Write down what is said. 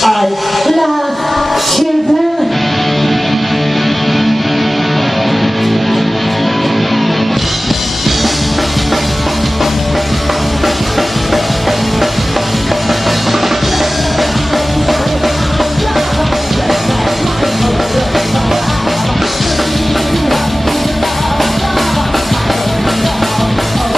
I love children.